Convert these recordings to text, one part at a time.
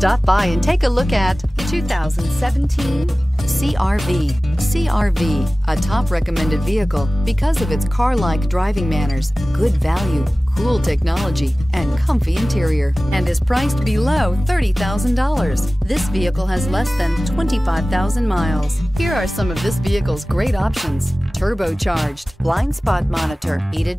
Stop by and take a look at the 2017 CRV. CRV, a top recommended vehicle because of its car-like driving manners, good value, cool technology, and comfy interior, and is priced below $30,000. This vehicle has less than 25,000 miles. Here are some of this vehicle's great options. Turbocharged, blind spot monitor, heated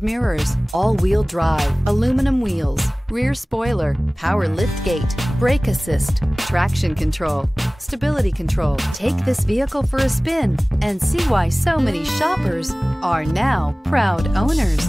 mirrors, all-wheel drive, aluminum wheels, rear spoiler, power lift gate, brake assist, traction control, stability control. Take this vehicle for a spin and see why so many shoppers are now proud owners.